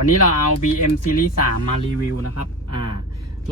วันนี้เราเอา BM Series 3 มารีวิวนะครับ อ่า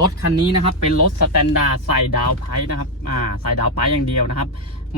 รถคันนี้นะครับ เป็นรถสแตนดาร์ดใส่ดาวไพร์นะครับ อ่า ใส่ดาวไพร์อย่างเดียวนะครับ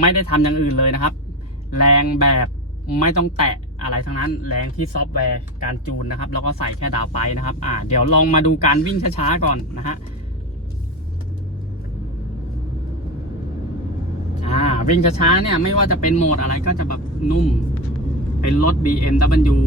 ไม่ได้ทำอย่างอื่นเลยนะครับ แรงแบบไม่ต้องแตะอะไรทั้งนั้น แรงที่ซอฟต์แวร์การจูนนะครับ แล้วก็ใส่แค่ดาวไพร์นะครับ อ่า เดี๋ยวลองมาดูการวิ่งช้าๆก่อนนะฮะ อ่า วิ่งช้าๆเนี่ยไม่ว่าจะเป็นโหมดอะไรก็จะแบบนุ่ม เป็นรถ BMW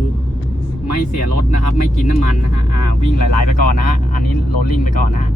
ไม่เสียรถนะครับ ไม่กินน้ำมันนะฮะอ่าวิ่งหลายๆไปก่อนนะฮะอันนี้โรลลิ่งไปก่อนนะฮะ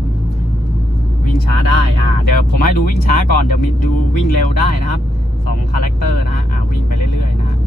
วิ่งช้าได้อ่าเดี๋ยวผมให้ดูวิ่งช้าก่อนเดี๋ยวมีดูวิ่งเร็วได้นะครับสองคาแรคเตอร์นะฮะอ่าวิ่งไปเรื่อยๆนะฮะ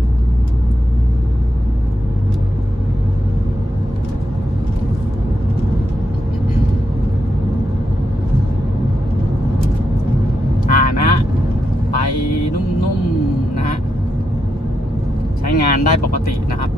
อ่านะฮะไปนุ่มๆนะฮะใช้งานได้ปกตินะครับ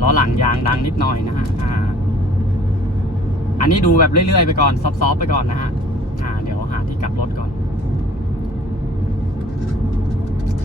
ล้อหลังยางดังนิดหน่อยนะฮะอ่า อันนี้ดูแบบเรื่อยๆไปก่อนซอฟๆไปก่อนนะฮะอ่า เดี๋ยวหาที่กลับรถก่อน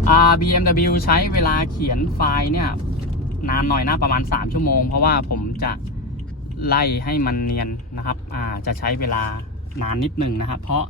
อ่า BMW ใช้เวลาเขียนไฟล์เนี่ย นานหน่อยนะประมาณ 3 ชั่วโมง เพราะว่าผมจะไล่ให้มันเนียนนะครับ อ่า จะใช้เวลานานนิดหนึ่งนะครับเพราะ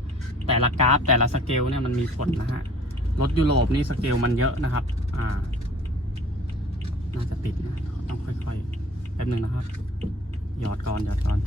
แต่ละกราฟแต่ละสเกลเนี่ยมันมีผลนะฮะรถยุโรปนี่สเกลมันเยอะนะครับ อ่า น่าจะติดนะ ต้องค่อยๆแป๊บหนึ่งนะครับ หยอดก่อนหยอดก่อน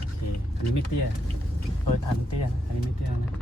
โอเคอันนี้ไม่เตี้ยเออทันเตี้ยอันนี้ไม่เตี้ยนะ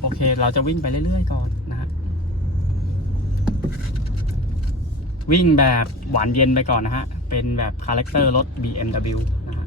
โอเค เราจะวิ่งไปเรื่อยๆก่อนนะฮะวิ่งแบบหวานเย็นไปก่อนนะฮะ เป็นแบบคาแรคเตอร์รถ BMW นะฮะ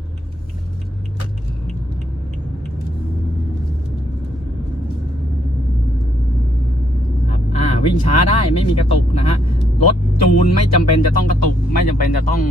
ครับ อ่า วิ่งช้าได้ไม่มีกระตุกนะฮะ รถจูนไม่จำเป็นจะต้องกระตุก ไม่จำเป็นจะต้อง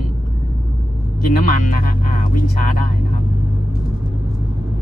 กินน้ำมันนะฮะอ่า วิ่งช้าได้นะครับ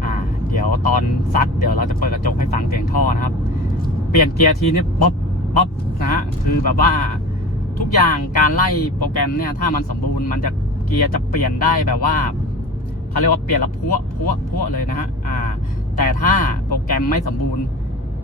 อ่า เดี๋ยวตอนซัด เดี๋ยวเราจะเปิดกระจกให้ฟังเสียงท่อนะครับ เปลี่ยนเกียร์ทีนี้ป๊อปป๊อปนะฮะคือแบบว่าทุกอย่างการไล่โปรแกรมเนี่ย ถ้ามันสมบูรณ์มันจะเกียร์จะเปลี่ยนได้แบบว่าเขาเรียกว่าเปลี่ยนละพัวพัวพัวเลยนะฮะอ่า แต่ถ้าโปรแกรมไม่สมบูรณ์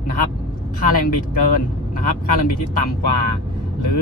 นะครับ ค่าแรงบิดเกินนะครับ ค่าแรงบิดที่ต่ำกว่า หรือ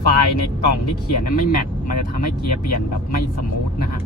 ไฟล์ในกล่องที่เขียนนั้นไม่แมทมันจะทำให้เกียร์เปลี่ยนแบบไม่สมูทนะฮะ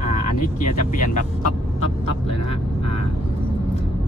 อ่าอันนี้เกียร์จะเปลี่ยนแบบตับตับตับเลยนะฮะอ่า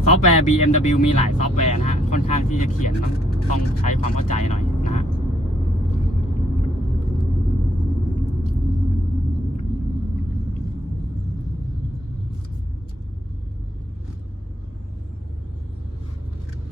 ซอฟต์แวร์ BMW มีหลายซอฟต์แวร์นะฮะค่อนข้างที่จะเขียนต้องต้องใช้ความเข้าใจหน่อยนะฮะ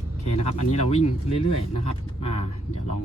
โอเคนะครับ อันนี้เราวิ่งเรื่อยๆนะครับ อ่า เดี๋ยวลอง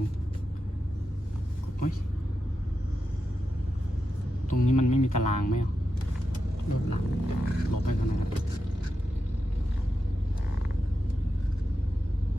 ตรงนี้มันไม่มีตารางไหมอะลดหลังลบไปก่อนนะครับ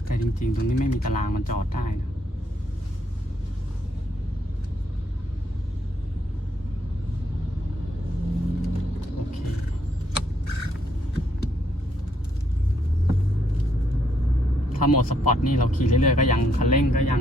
แต่จริงๆ ตรงนี้ไม่มีตารางมันจอดได้นะโอเคถ้าโหมดสปอร์ตนี่เราขี่เรื่อยๆก็ยังคันเร่งก็ยัง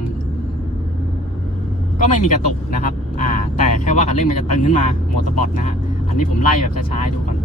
ก็ไม่มีกระตุกนะครับ อ่า แต่แค่ว่าคันเร่งมันจะตึงขึ้นมาโหมดสปอร์ตนะฮะ อันนี้ผมไล่แบบช้าๆดูก่อน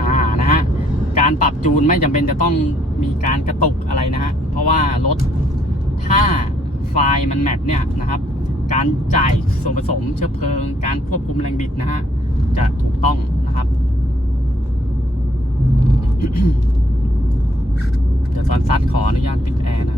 อ่า นะฮะ การปรับจูนไม่จำเป็นจะต้องมีการกระตุกอะไรนะฮะ เพราะว่ารถถ้าไฟล์มันแมทเนี่ยนะครับ การจ่ายส่วนผสมเชื้อเพลิง การควบคุมแรงบิดนะฮะ จะถูกต้องนะครับเดี๋ยวตอนซัดขออนุญาตปิดแอร์นะ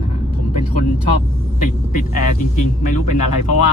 เป็นคนชอบติดปิดแอร์จริง ๆ ไม่รู้เป็นอะไร เพราะว่า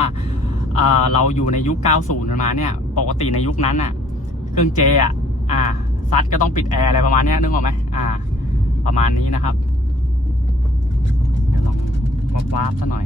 เราอยู่ในยุค 90 มาเนี่ย ปกติในยุคนั้นอะ เครื่องเจอะ อ่า ซัดก็ต้องปิดแอร์อะไรประมาณนี้นึกออกไหมอ่า ประมาณนี้นะครับลองวาบวาบซะหน่อย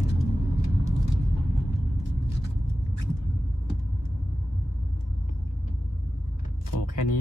โอ้แค่นี้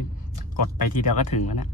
กดไปทีเดียวก็ถึงแล้วเนะ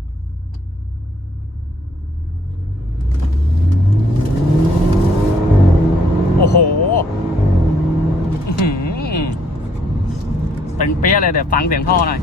อ้โหอื้อหือตึง เปี้ยเลยเดี๋ยวฟังเสียงท่อหน่อย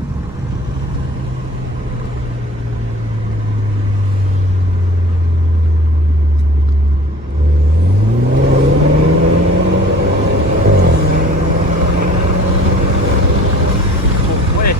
โอ้ย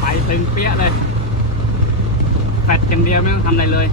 ไปตึงเปี้ยเลยแฟดอย่างเดียวไม่ต้องทำอะไรเลย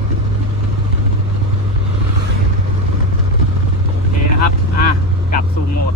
นะครับ อะ กลับสู่โหมด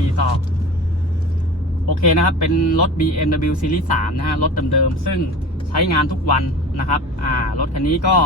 ดีต่อ โอเคนะครับ เป็นรถ BMW Series 3 นะฮะ รถเดิมๆ ซึ่งใช้งานทุกวันนะครับ อ่า รถคันนี้ก็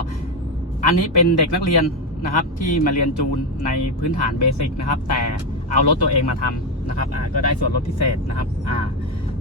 อันนี้เป็นเด็กนักเรียนนะครับ ที่มาเรียนจูนในพื้นฐานเบสิกนะครับ แต่เอารถตัวเองมาทำนะครับ อ่า ก็ได้ส่วนลดพิเศษนะครับ อ่า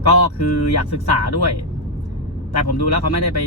ก็คืออยากศึกษาด้วย แต่ผมดูแล้วเขาไม่ได้ไป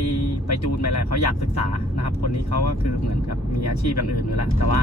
ไปจูนไปอะไรเขาอยากศึกษานะครับ คนนี้เขาก็คือเหมือนกับมีอาชีพอย่างอื่นอยู่แล้ว แต่ว่า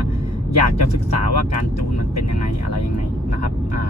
อยากจะศึกษาว่าการจูนมันเป็นยังไงอะไรยังไงนะครับ อ่า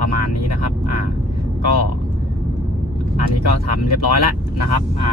ประมาณนี้นะครับ อ่า ก็ อันนี้ก็ทำเรียบร้อยแล้วนะครับ อ่า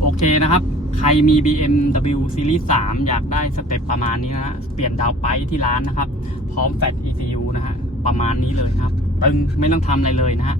โอเคนะครับ ใครมี BMW Series 3 อยากได้สเต็ปประมาณนี้นะฮะเปลี่ยนดาวไปที่ร้านนะครับ พร้อมแฟลช ECU นะฮะประมาณนี้เลยครับ ตึงไม่ต้องทำอะไรเลยนะฮะ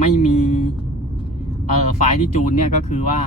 ไม่มี เอ่อไฟล์ที่จูนเนี่ยก็คือว่า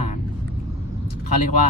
เขาเรียกว่า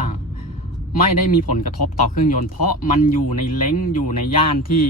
ไม่ได้มีผลกระทบต่อเครื่องยนต์ เพราะมันอยู่ในเล้งอยู่ในย่านที่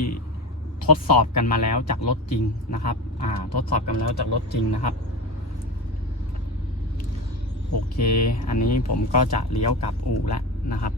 ทดสอบกันมาแล้วจากรถจริงนะครับ อ่า ทดสอบกันแล้วจากรถจริงนะครับ โอเค อันนี้ผมก็จะเลี้ยวกลับอู่แล้วนะครับ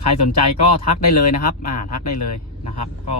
ใครสนใจก็ทักได้เลยนะครับ อ่า ทักได้เลยนะครับ ก็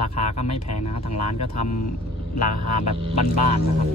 ราคาก็ไม่แพงนะครับทางร้านก็ทำราคาแบบบ้านๆนะครับ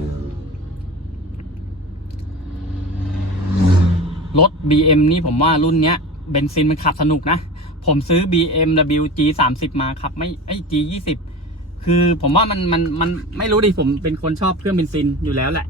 รถ BM นี่ผมว่ารุ่นเนี้ยเบนซินมันขับสนุกนะ ผมซื้อ BMW G 3 0มาขับไม่ไอ้ G 2 0คือผมว่ามันมันมันไม่รู้ดิผมเป็นคนชอบเครื่องเบนซินอยู่แล้วแหละ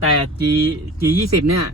แต่ G G 2 0เนี่ย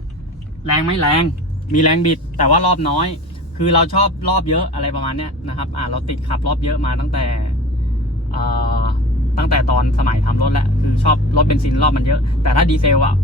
แรงไม่แรง มีแรงบิด แต่ว่ารอบน้อย คือเราชอบรอบเยอะอะไรประมาณเนี้ยนะครับ อ่าเราติดขับรอบเยอะมาตั้งแต่ ตั้งแต่ตอนสมัยทำรถแหละคือชอบรถเบนซินรอบมันเยอะ แต่ถ้าดีเซลอะ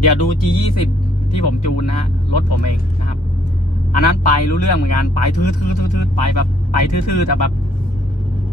เดี๋ยวดู G 2 0 ที่ผมจูนนะฮะรถผมเองนะครับ อันนั้นไปรู้เรื่องเหมือนกันไปทื่อทื่อทื่อทื่อไปแบบไปทื่อทื่อแต่แบบ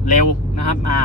เร็วนะครับ อ่า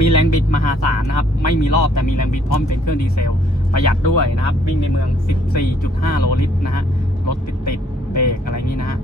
มีแรงบิดมหาศาลนะครับ ไม่มีรอบแต่มีแรงบิดพร้อมเป็นเครื่องดีเซล ประหยัดด้วยนะครับ วิ่งในเมือง 14.5 โลลิตรนะฮะ รถติดติดๆเบรกอะไรนี้นะฮะ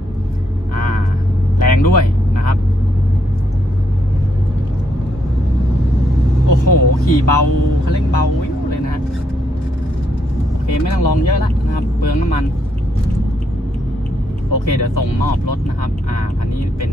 อ่า แรงด้วยนะครับ โอ้โหขี่เบาคันเร่งเบาวิวเลยนะฮะโอเคไม่ต้องลองเยอะแล้วนะครับเปลืองน้ำมัน โอเค เดี๋ยวส่งมอบรถนะครับ อ่าคันนี้เป็น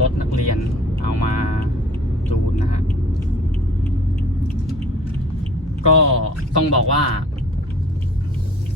รถนักเรียนเอามาจูนนะฮะก็ต้องบอกว่า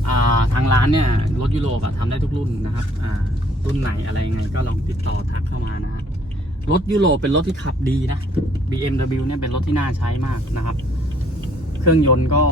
อ่าทางร้านเนี่ยรถยุโรปอะทำได้ทุกรุ่นนะครับ อ่า รุ่นไหนอะไรยังไง ก็ลองติดต่อทักเข้ามานะฮะ รถยุโรปเป็นรถที่ขับดีนะ BMW เนี่ยเป็นรถที่น่าใช้มากนะครับ เครื่องยนต์ก็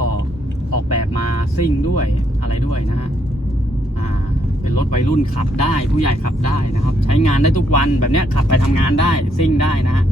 ออกแบบมาซิ่งด้วยอะไรด้วยนะฮะเป็นรถวัยรุ่นขับได้ผู้ใหญ่ขับได้นะครับ ใช้งานได้ทุกวันแบบเนี้ยขับไปทำงานได้ซิ่งได้นะฮะ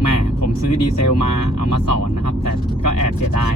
แหมผมซื้อดีเซลมาเอามาสอนนะครับ แต่ก็แอบเสียดาย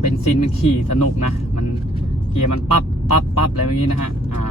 เป็นซินมันขี่สนุกนะ มันเกียร์มันปั๊บปั๊บปั๊บอะไรอย่างนี้นะฮะอ่า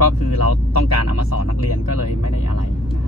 ก็คือเราต้องการเอามาสอนนักเรียนก็เลยไม่ได้อะไรนะ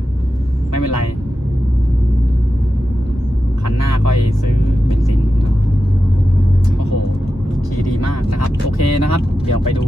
ไม่เป็นไร คันหน้าค่อยซื้อเบนซินนะโอ้โหขี่ดีมากนะครับ โอเคนะครับ เดี๋ยวไปดู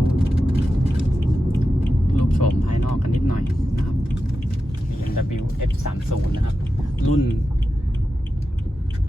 รูปโฉมภายนอกกันนิดหน่อยนะครับ BMW F30 นะครับ รุ่น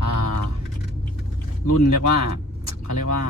อ่า รุ่นเรียกว่าเขาเรียกว่า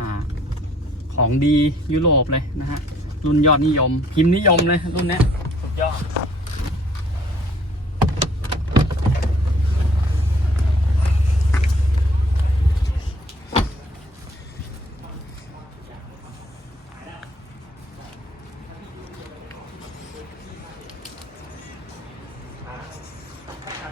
ของดียุโรปเลยนะฮะ รุ่นยอดนิยมพิมพ์นิยมเลยรุ่นนี้สุดยอด